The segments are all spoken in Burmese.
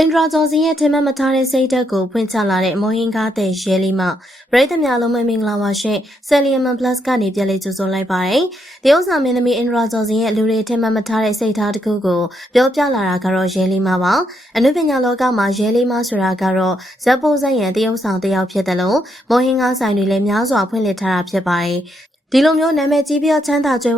အင်ဒရာဂျော်စင်ရဲ့ထင်မှတ်မထားတဲ့စိတ်ဓာတ်ကိုဖွင့်ချလာတဲ့မော်ဟင်ကားတဲ့ရဲလီမပရိသတ်များလုံးမမင်္ဂလာပါရှင်ဆယ်လီယမန်ပလတ်ကနေပြန်လေးကြိုဆိုလိုက်ပါတယ်။တရုတ်ဆောင်မင်းသမီးအင်ဒရာဂျော်စင်ရဲ့လူတွေထင်မှတ်မထားတဲ့စိတ်ဓာတ်တစ်ခုကိုပြောပြလာတာကတော့ရဲလီမပါ။အနုပညာလောကမှာရဲလီမဆိုတာကတော့ဇက်ပိုးဇက်ရန်တရုတ်ဆောင်တစ်ယောက်ဖြစ်တယ်လို့မော်ဟင်ကားဆိုင်တွေလည်းများစွာဖွင့်လှစ်ထားတာဖြစ်ပါတယ်။ ဒီလိုမျိုးနာမည်ကြီးပြီးတော့ချမ်းသာကြွယ်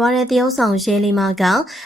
ဝတဲ့တရုတ်ဆောင်ရဲလီမာက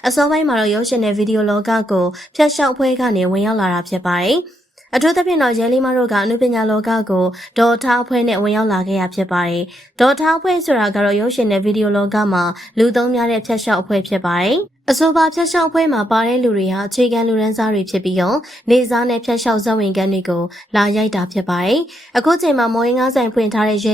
အစောပိုင်းမှာတော့ရုပ်ရှင်တဲ့ဗီဒီယိုလောကကိုဖျက်လျှောက်ဖွဲကနေဝင်ရောက်လာတာဖြစ်ပါတယ်။အထူးသဖြင့်တော့ရဲလီမာတို့ကအနုပညာလောကကိုဒေါ်ထားဖွဲနဲ့ဝင်ရောက်လာခဲ့ရဖြစ်ပါတယ်။ဒေါ်ထားဖွဲဆိုတာကတော့ရုပ်ရှင်တဲ့ဗီဒီယိုလောကမှာလူသုံးများတဲ့ဖျက်လျှောက်ဖွဲဖြစ်ပါတယ်။ အဆိုပါဖြတ်လျှောက်ဖွဲ့မှာပါတဲ့လူတွေဟာအခြေခံလူရန်စားတွေဖြစ်ပြီးတော့နေစားနဲ့ဖြတ်လျှောက်ဇဝင်ကန်းတွေကိုလာရိုက်တာဖြစ်ပါတယ်။အခုချိန်မှာမော်ရင်ငါးဆိုင်ဖွင့်ထားတဲ့ရဲ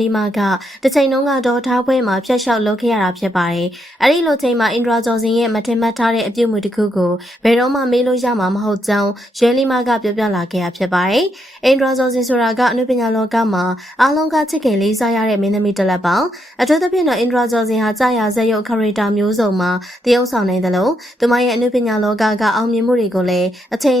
လီမာကတစ်ချိန်လုံးကတော့ထားဖွဲ့မှာဖြတ်လျှောက်လုပ်ခဲ့ရတာဖြစ်ပါတယ်။အဲဒီလိုချိန်မှာအင်ဒရာဂျော်စင်ရဲ့မထင်မှတ်ထားတဲ့အပြုတ်မှုတစ်ခုကိုဘယ်တော့မှမေးလို့ရမှာမဟုတ်ကြောင်းရဲလီမာကပြောပြလာခဲ့ရဖြစ်ပါတယ်။အင်ဒရာဂျော်စင်ဆိုတာကအနုပညာလောကမှာအားလုံးကချစ်ခင်လေးစားရတဲ့မင်းသမီးတစ်လက်ပါ။အထူးသဖြင့်တော့အင်ဒရာဂျော်စင်ဟာကြာရဇက်ရုပ်ခရီတာမျိုးစုံမှာတရုပ်ဆောင်နေတယ်လို့သူမရဲ့အနုပညာလောကကအောင်မြင်မှုတွေကိုလည်းအချိန်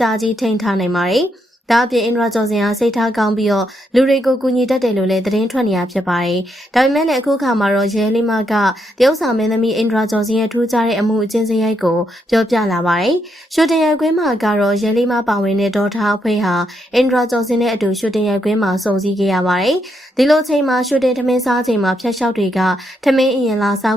ကြာကြီးထိန်းထားနိုင်ပါတယ်။ ဒါအပြင်အင်ဒရာကျော်စင်ဟာစိတ်ထားကောင်းပြီးတော့လူတွေကိုကူညီတတ်တယ်လို့လည်းသတင်းထွက်နေရဖြစ်ပါတယ်။ဒါပေမဲ့လည်းအခုခါမှာတော့ရဲလီမာကတရုတ်ဆောင်မင်းသမီးအင်ဒရာကျော်စင်ရဲ့ထူးခြားတဲ့အမှုအကျဉ်းစရိုက်ကိုပြောပြလာပါတယ်။ရှူတင်ရိုက်ကွင်းမှာကတော့ရဲလီမာပါဝင်တဲ့ဒေါ်ထားအဖွဲ့ဟာအင်ဒရာကျော်စင်နဲ့အတူရှူတင်ရိုက်ကွင်းမှာစုံစည်းခဲ့ရပါတယ်။ဒီလိုချိန်မှာရှူတင်ထမင်းစားချိန်မှာဖျက်လျှောက်တွေကထမင်းအရင်လာစား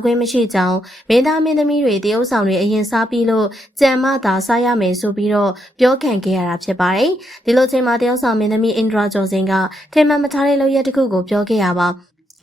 ခွင့်မရှိကြောင်းမင်းသားမင်းသမီးတွေတရုတ်ဆောင်တွေအရင်စားပြီးလို့ကြံမသာစားရမယ်ဆိုပြီးတော့ပြောခံခဲ့ရတာဖြစ်ပါတယ်။ဒီလိုချိန်မှာတယောက်ဆောင်မင်းသမီးအင်ဒရာကျော်စင်ကထိမှန်မထားတဲ့လုပ်ရက်တစ်ခုကိုပြောခဲ့ရပါ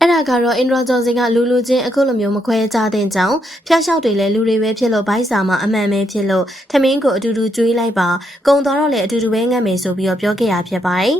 အဲ့ဒါကတော့အင်ဒရာဂျော်စင်ကလူလူချင်းအခုလိုမျိုးမခွဲကြတဲ့ကြောင့်ဖျက်လျှောက်တွေလည်းလူတွေပဲဖြစ်လို့ဘိုက်စာမှာအမှန်ပဲဖြစ်လို့ထမင်းကိုအတူတူကျွေးလိုက်ပါကုံတော်တော့လည်းအတူတူပဲငတ်မယ်ဆိုပြီးတော့ပြောခဲ့ရဖြစ်ပါတယ်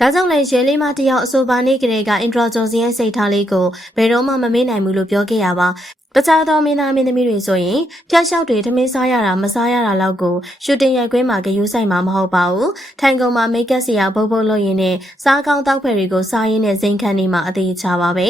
ဒါကြောင့်လည်းရဲလေးမတယောက်အဆိုပါနေကလေးကအင်ဒရာဂျော်စင်ရဲ့စိတ်ထားလေးကိုဘယ်တော့မှမမေ့နိုင်ဘူးလို့ပြောခဲ့ရပါတခြားသောမင်းသားမင်းသမီးတွေဆိုရင်ဖျက်လျှောက်တွေထမင်းစားရတာမစားရတာလောက်ကိုရှူတင်ရိုက်ခွင်းမှာဂယူးဆိုင်မှာမဟုတ်ပါဘူးထိုင်ကုန်မှာမိတ်ကပ်စရာဘုတ်ဘုတ်လုပ်ရင်းနဲ့စားကောင်းတောက်ဖယ်တွေကိုစားရင်းနဲ့ဇိမ်ခန်းနေမှာအသေးချပါပဲ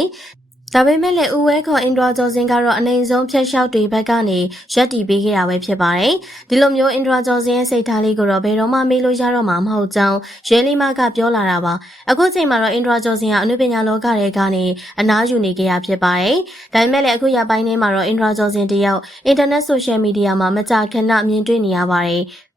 ဒါပေမဲ့လည်းဦးဝဲခေါ်အင်ဒရာဂျော်စင်ကတော့အနေဆုံးဖျက်လျှောက်တွေဘက်ကနေရက်တီပေးခဲ့တာပဲဖြစ်ပါတယ်။ဒီလိုမျိုးအင်ဒရာဂျော်စင်ရဲ့စိတ်ထားလေးကိုတော့ဘယ်တော့မှမေးလို့ရတော့မှာမဟုတ်ကြောင်းရဲလီမကပြောလာတာပါ။အခုချိန်မှာတော့အင်ဒရာဂျော်စင်ကအနုပညာလောကတွေကနေအနားယူနေကြရဖြစ်ပါတယ်။ဒါပေမဲ့လည်းအခုရပိုင်းထဲမှာတော့အင်ဒရာဂျော်စင်တယောက်အင်တာနက်ဆိုရှယ်မီဒီယာမှာမကြာခဏမြင်တွေ့နေရပါတယ်။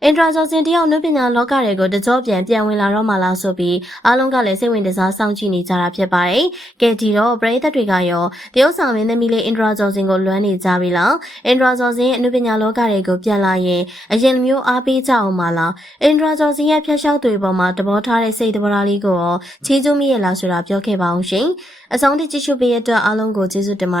အင်ဒရာဇော်စင်တယောက်နုပညာလောကတွေကိုတကြောပြန်ပြန်ဝင်လာတော့မှလားဆိုပြီးအားလုံးကလည်းစိတ်ဝင်စားစောင့်ကြည့်နေကြတာဖြစ်ပါတယ်။ကဲဒီတော့ပရိသတ်တွေကရောတရုတ်ဆောင်မင်းသမီးလေးအင်ဒရာဇော်စင်ကိုလွမ်းနေကြပြီလား။အင်ဒရာဇော်စင်ရဲ့အနုပညာလောကတွေကိုပြန်လာရင်အရင်မျိုးအားပေးကြအောင်မလား။အင်ဒရာဇော်စင်ရဲ့ဖျက်လျှောက်တွေပေါ်မှာတဘောထားတဲ့စိတ်တဘောထားလေးကိုရောချီးကျူးမိရလားဆိုတာပြောခဲ့ပါအောင်ရှင်။အဆုံးထိကြည့်ရှုပေးရတဲ့အတွက်အားလုံးကိုကျေးဇူးတင်ပါ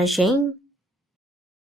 တယ်ရှင်။